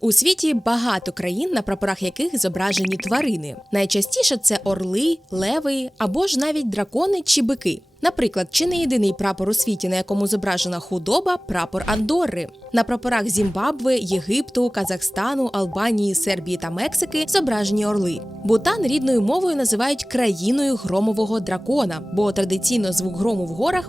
У світі багато країн, на прапорах яких зображені тварини. Найчастіше це орли, леви або ж навіть дракони чи бики. Наприклад, чи не єдиний прапор у світі, на якому зображена худоба прапор Андорри. На прапорах Зімбабве, Єгипту, Казахстану, Албанії, Сербії та Мексики зображені орли. Бутан рідною мовою називають країною громового дракона, бо традиційно звук грому в горах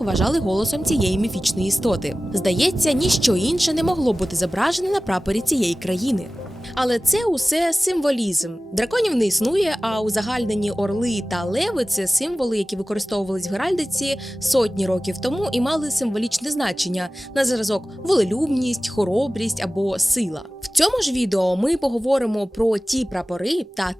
вважали голосом цієї міфічної істоти. Здається, ніщо інше не могло бути зображене на прапорі цієї країни. Але це усе символізм. Драконів не існує, а узагальнені орли та леви це символи, які використовувались в геральдиці сотні років тому і мали символічне значення на зразок волелюбність, хоробрість або сила. В цьому ж відео ми поговоримо про ті прапори та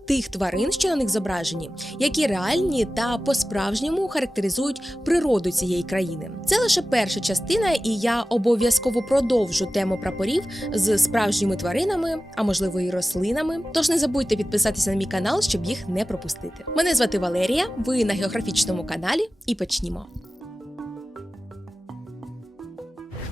тих тварин, що на них зображені, які реальні та по-справжньому характеризують природу цієї країни. Це лише перша частина, і я обов'язково продовжу тему прапорів з справжніми тваринами, а можливо і рослинами. Тож не забудьте підписатися на мій канал, щоб їх не пропустити. Мене звати Валерія. Ви на географічному каналі, і почнімо.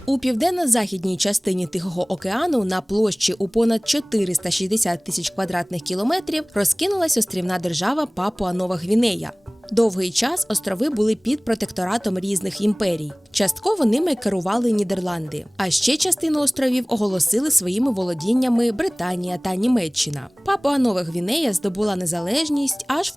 У південно-західній частині Тихого океану на площі у понад 460 тисяч квадратних кілометрів розкинулась острівна держава Папуа Нова Гвінея. Довгий час острови були під протекторатом різних імперій. Частково ними керували Нідерланди, а ще частину островів оголосили своїми володіннями Британія та Німеччина. Папуа Нова Гвінея здобула незалежність аж в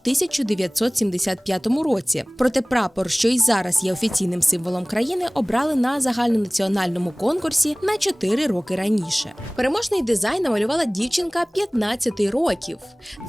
1975 році. Проте прапор, що й зараз є офіційним символом країни, обрали на загальнонаціональному конкурсі на 4 роки раніше. Переможний дизайн намалювала дівчинка 15 років.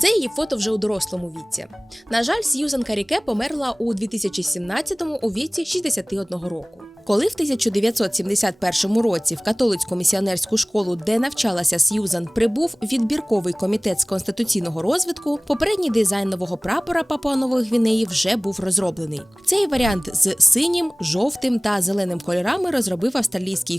Це її фото вже у дорослому віці. На жаль, Сьюзан Каріке померла у 2017-му у віці 61 року. Коли в 1971 році в католицьку місіонерську школу, де навчалася Сьюзан, прибув відбірковий комітет з конституційного розвитку, попередній дизайн нового прапора Папуа-Нової Гвінеї вже був розроблений. Цей варіант з синім, жовтим та зеленим кольорами розробив австралійський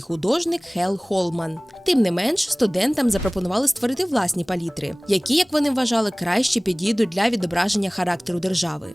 художник Хел Холман. Тим не менш, студентам запропонували створити власні палітри, які, як вони вважали, краще підійдуть для відображення характеру держави.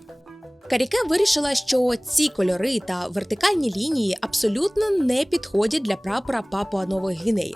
Каріке вирішила, що ці кольори та вертикальні лінії абсолютно не підходять для прапора Папуа Нової Гвінеї.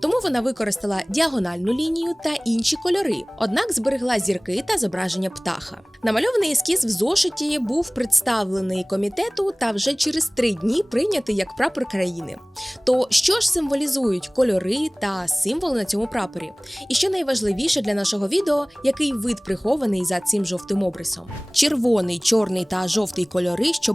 Тому вона використала діагональну лінію та інші кольори, однак зберегла зірки та зображення птаха. Намальований ескіз в зошиті був представлений комітету та вже через три дні прийнятий як прапор країни. То що ж символізують кольори та символи на цьому прапорі? І що найважливіше для нашого відео, який вид прихований за цим жовтим обрисом? Червоний, чорний та жовтий кольори, що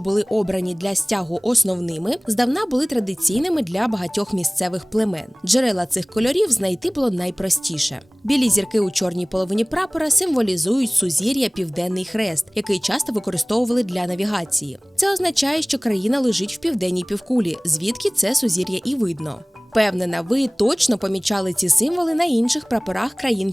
були обрані для стягу основними, здавна були традиційними для багатьох місцевих племен. Джерела цих кольорів знайти було найпростіше. Білі зірки у чорній половині прапора символізують сузір'я Південний Хрест, який часто використовували для навігації. Це означає, що країна лежить в південній півкулі, звідки це сузір'я і видно. Впевнена, ви точно помічали ці символи на інших прапорах країн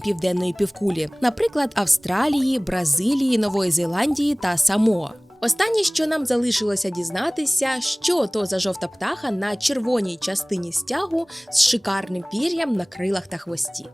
південної півкулі, наприклад, Австралії, Бразилії, Нової Зеландії та Самоа. Останнє, що нам залишилося дізнатися, що то за жовта птаха на червоній частині стягу з шикарним пір'ям на крилах та хвості.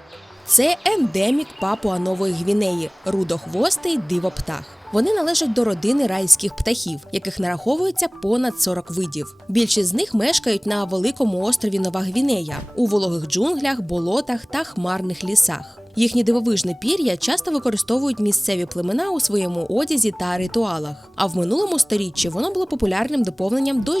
Це ендемік Папуа Нової Гвінеї, рудохвостий дивоптах. Вони належать до родини райських птахів, яких нараховується понад 40 видів. Більшість з них мешкають на великому острові Нова Гвінея у вологих джунглях, болотах та хмарних лісах. Їхнє дивовижне пір'я часто використовують місцеві племена у своєму одязі та ритуалах. А в минулому сторіччі воно було популярним доповненням до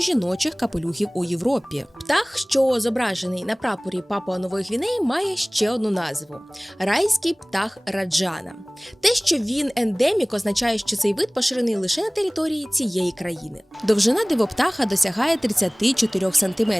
жіночих капелюхів у Європі. Птах, що зображений на прапорі Папуа Нової Гвінеї, має ще одну назву райський птах раджана. Те, що він ендемік, означає, що цей вид поширений лише на території цієї країни. Довжина дивоптаха досягає 34 см.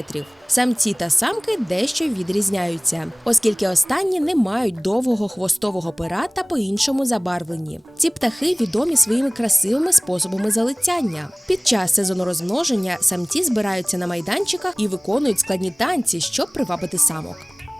Самці та самки дещо відрізняються, оскільки останні не мають довгого хвостового пера та по-іншому забарвлені. Ці птахи відомі своїми красивими способами залицяння. Під час сезону розмноження самці збираються на майданчиках і виконують складні танці, щоб привабити самок.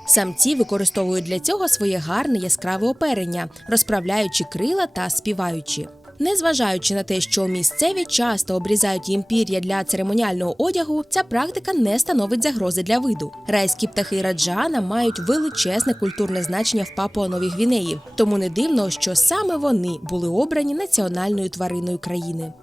Самці використовують для цього своє гарне яскраве оперення, розправляючи крила та співаючи. Незважаючи на те, що місцеві часто обрізають їм пір'я для церемоніального одягу, ця практика не становить загрози для виду. Райські птахи раджана мають величезне культурне значення в Папуа Новій Гвінеї, тому не дивно, що саме вони були обрані національною твариною країни.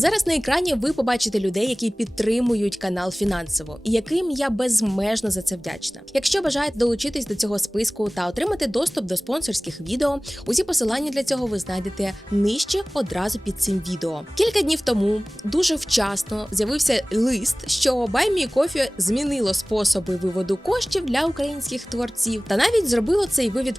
Зараз на екрані ви побачите людей, які підтримують канал фінансово, і яким я безмежно за це вдячна. Якщо бажаєте долучитись до цього списку та отримати доступ до спонсорських відео, усі посилання для цього ви знайдете нижче одразу під цим відео. Кілька днів тому дуже вчасно з'явився лист, що BuyMeCoffee змінило способи виводу коштів для українських творців та навіть зробило цей вивід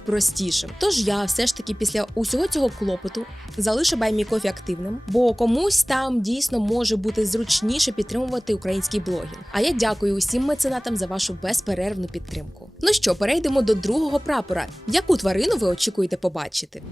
простішим. Тож я все ж таки після усього цього клопоту залишу BuyMeCoffee активним, бо комусь там дійсно може бути зручніше підтримувати український блогінг. А я дякую усім меценатам за вашу безперервну підтримку. Ну що, перейдемо до другого прапора. Яку тварину ви очікуєте побачити?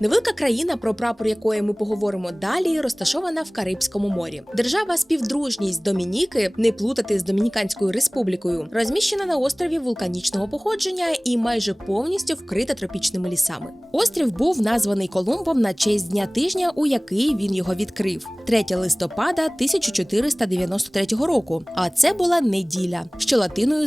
Невелика країна, про прапор якої ми поговоримо далі, розташована в Карибському морі. Держава співдружність Домініки, не плутати з Домініканською республікою, розміщена на острові вулканічного походження і майже повністю вкрита тропічними лісами. Острів був названий Колумбом на честь дня тижня, у який він його відкрив 3 листопада 1493 року. А це була неділя, що латиною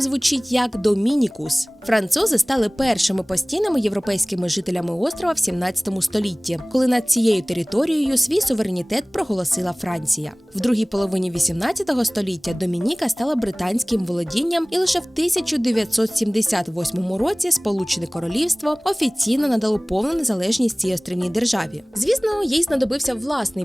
звучить як Домінікус. Французи стали першими постійними європейськими жителями острова в 17 столітті, коли над цією територією свій суверенітет проголосила Франція. В другій половині 18 століття Домініка стала британським володінням, і лише в 1978 році Сполучене Королівство офіційно надало повну незалежність цій острівній державі. Звісно, їй знадобився власний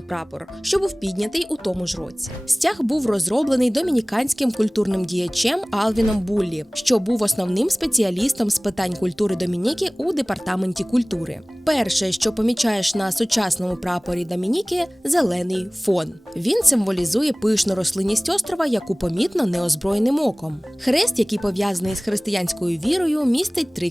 прапор, що був піднятий у тому ж році. Стяг був розроблений домініканським культурним діячем Алвіном Буллі, що був основним спеціалістом з питань культури Домініки у департаменті культури. Перше, що помічаєш на сучасному прапорі Домініки зелений фон. Він символізує пишну рослинність острова, яку помітно неозброєним оком. Хрест, який пов'язаний з християнською вірою, містить три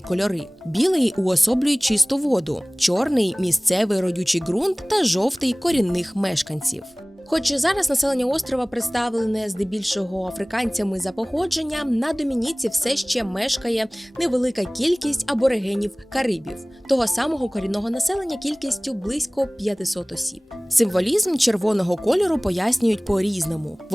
кольори: білий уособлює чисту воду, чорний місцевий родючий ґрунт та жовтий корінних мешканців. Хоч зараз населення острова представлене здебільшого африканцями за походженням, на Домініці все ще мешкає невелика кількість аборигенів карибів, того самого корінного населення кількістю близько 500 осіб. Символізм червоного кольору пояснюють по-різному. В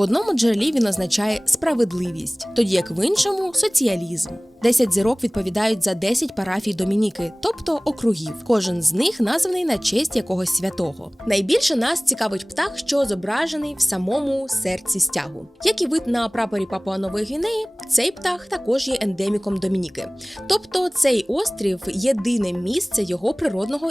одному джерелі він означає справедливість, тоді як в іншому соціалізм. 10 зірок відповідають за 10 парафій Домініки, тобто округів. Кожен з них названий на честь якогось святого. Найбільше нас цікавить птах, що зображений в самому серці стягу. Як і вид на прапорі Папуа-Нової Гвінеї, цей птах також є ендеміком Домініки. Тобто цей острів єдине місце його природного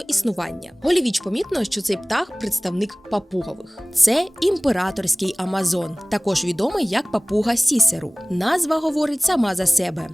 існування. Голівіч помітно, що цей птах представник папугових. Це імператорський Амазон, також відомий як папуга Сісеру. Назва говорить сама за себе.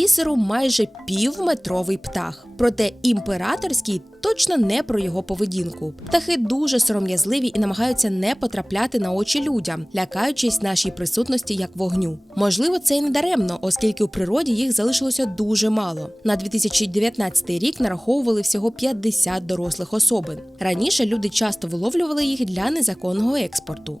Сісеру майже півметровий птах, проте імператорський точно не про його поведінку. Птахи дуже сором'язливі і намагаються не потрапляти на очі людям, лякаючись нашій присутності як вогню. Можливо, це й не даремно, оскільки у природі їх залишилося дуже мало. На 2019 рік нараховували всього 50 дорослих особин. Раніше люди часто виловлювали їх для незаконного експорту.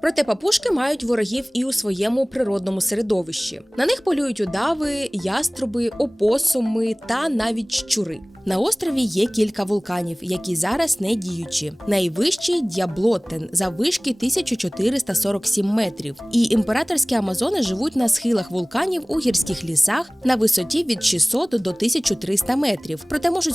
Проте папушки мають ворогів і у своєму природному середовищі. На них полюють удави, яструби, опосуми та навіть щури. На острові є кілька вулканів, які зараз не діючі. Найвищий Д'яблотен за вишки 1447 метрів. І імператорські амазони живуть на схилах вулканів у гірських лісах на висоті від 600 до 1300 метрів, проте можуть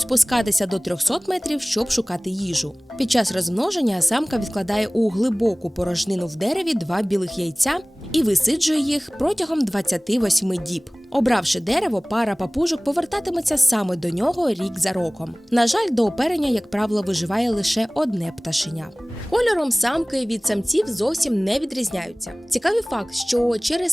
спускатися до 300 метрів, щоб шукати їжу. Під час розмноження самка відкладає у глибоку порожнину в дереві два білих яйця і висиджує їх протягом 28 діб. Обравши дерево, пара папужок повертатиметься саме до нього рік за роком. На жаль, до оперення, як правило, виживає лише одне пташеня. Кольором самки від самців зовсім не відрізняються. Цікавий факт, що через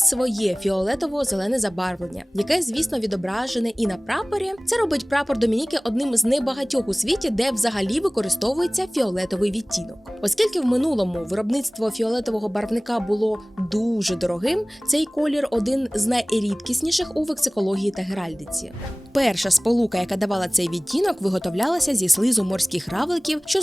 своє фіолетово-зелене забарвлення, яке, звісно, відображене і на прапорі, це робить прапор Домініки одним з небагатьох у світі, де взагалі використовується фіолетовий відтінок. Оскільки в минулому виробництво фіолетового барвника було дуже дорогим, цей колір один з найрідкісніших у вексикології та геральдиці. Перша сполука, яка давала цей відтінок, виготовлялася зі слизу морських равликів, що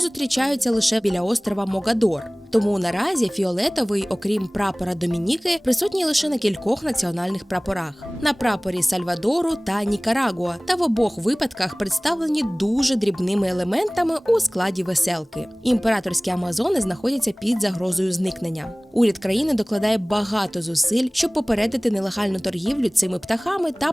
зустрічаються лише біля острова Могадор. Тому наразі фіолетовий, окрім прапора Домініки, присутній лише на кількох національних прапорах: на прапорі Сальвадору та Нікарагуа, та в обох випадках представлені дуже дрібними елементами у складі веселки. Імператорські амазони знаходяться під загрозою зникнення. Уряд країни докладає багато зусиль, щоб попередити нелегальну торгівлю цими птахами та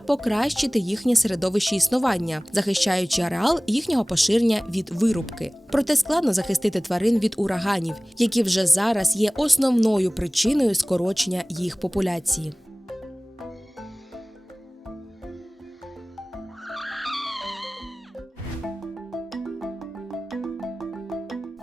покращити їхнє середовище існування, захищаючи ареал їхнього поширення від вирубки. Проте складно захистити тварин від ураганів, які вже зараз є основною причиною скорочення їх популяції.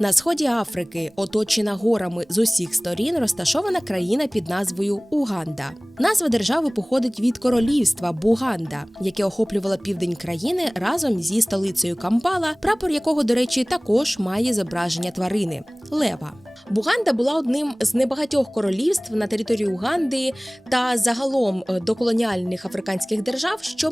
На сході Африки, оточена горами з усіх сторін, розташована країна під назвою Уганда. Назва держави походить від королівства Буганда, яке охоплювало південь країни разом зі столицею Кампала, прапор якого, до речі, також має зображення тварини лева. Буганда була одним з небагатьох королівств на території Уганди та загалом е, доколоніальних африканських держав, що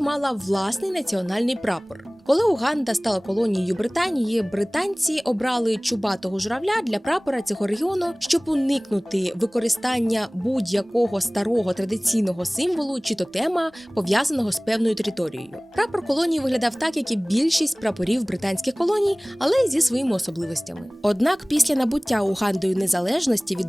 мала власний національний прапор. Коли Уганда стала колонією Британії, британці обрали чубатого журавля для прапора цього регіону, щоб уникнути використання будь-якого старого традиційного символу чи тотема, пов'язаного з певною територією. Прапор колонії виглядав так, як і більшість прапорів британських колоній, але зі своїми особливостями. Однак, після набуття Угандою незалежності від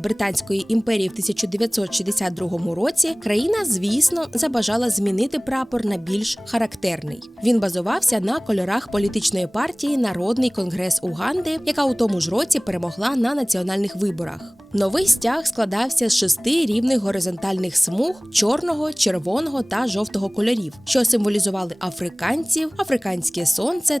Британської імперії в 1962 році, країна, звісно, забажала змінити прапор на більш характерний. Він базувався на кольорах політичної партії Народний конгрес Уганди, яка у тому ж році перемогла на національних виборах. Новий стяг складався з шести рівних горизонтальних смуг чорного, червоного та жовтого кольорів, що символізували африканців, африканське сонце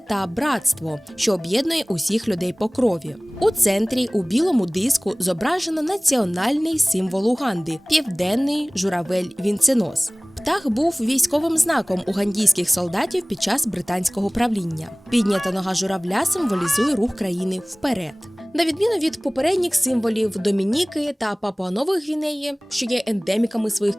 та братство, що об'єднує усіх людей по крові. У центрі у білому диску зображено національний символ Уганди південний журавель вінценос. Птах був військовим знаком угандійських солдатів під час британського правління. Піднята нога журавля символізує рух країни вперед. На відміну від попередніх символів Домініки та Папуанової Гвінеї, що є ендеміками своїх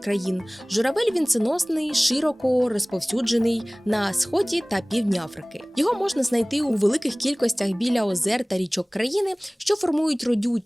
країн, журавель вінценосний широко розповсюджений на сході та півдні Африки. Його можна знайти у великих кількостях біля озер та річок країни, що формують родючі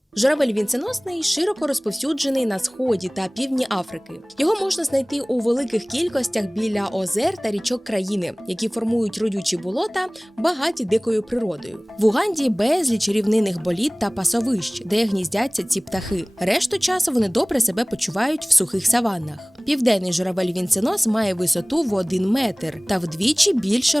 Журавель вінценосний широко розповсюджений на сході та півдні Африки. Його можна знайти у великих кількостях біля озер та річок країни, які формують родючі болота, багаті дикою природою. В Уганді безліч рівнинних боліт та пасовищ, де гніздяться ці птахи. Решту часу вони добре себе почувають в сухих саваннах. Південний журавель вінценос має висоту в один метр та вдвічі більше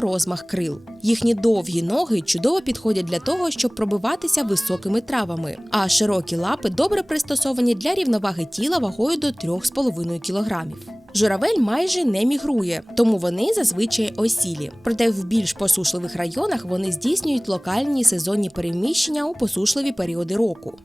розмах крил. Їхні довгі ноги чудово підходять для того, щоб пробиватися високими травами. А широкі лапи добре пристосовані для рівноваги тіла вагою до 3,5 кг. Журавель майже не мігрує, тому вони зазвичай осілі. Проте в більш посушливих районах вони здійснюють локальні сезонні переміщення у посушливі періоди року.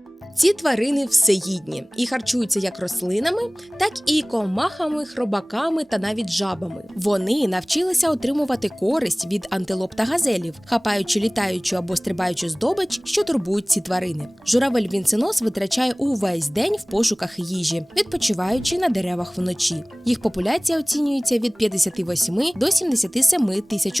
Ці тварини всеїдні і харчуються як рослинами, так і комахами, хробаками та навіть жабами. Вони навчилися отримувати користь від антилоп та газелів, хапаючи літаючу або стрибаючу здобич, що турбують ці тварини. Журавель вінценос витрачає увесь день в пошуках їжі, відпочиваючи на деревах вночі. Їх популяція оцінюється від 58 до 77 тисяч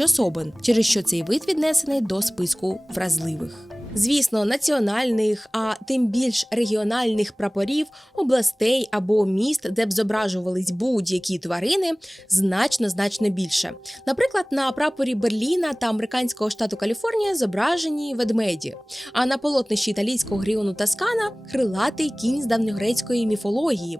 особин, через що цей вид віднесений до списку вразливих. Звісно, національних, а тим більш регіональних прапорів, областей або міст, де б зображувались будь-які тварини, значно значно більше. Наприклад, на прапорі Берліна та американського штату Каліфорнія зображені ведмеді, а на полотнищі італійського гріону Таскана крилатий кінь з давньогрецької міфології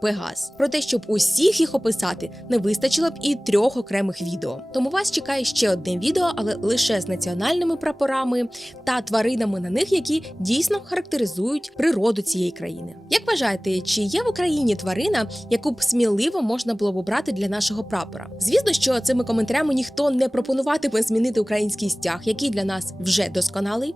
Пегас. Про те, щоб усіх їх описати, не вистачило б і трьох окремих відео. Тому вас чекає ще одне відео, але лише з національними прапорами та тваринами на них, які дійсно характеризують природу цієї країни. Як вважаєте, чи є в Україні тварина, яку б сміливо можна було б обрати для нашого прапора? Звісно, що цими коментарями ніхто не пропонуватиме змінити український стяг, який для нас вже досконалий,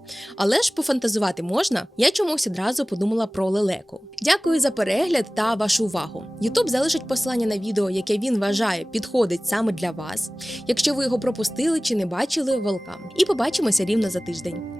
але ж пофантазувати можна. Я чомусь одразу подумала про лелеку. Дякую за перегляд та вашу увагу. Ютуб залишить посилання на відео, яке він вважає підходить саме для вас. Якщо ви його пропустили чи не бачили, велкам. І побачимося рівно за тиждень.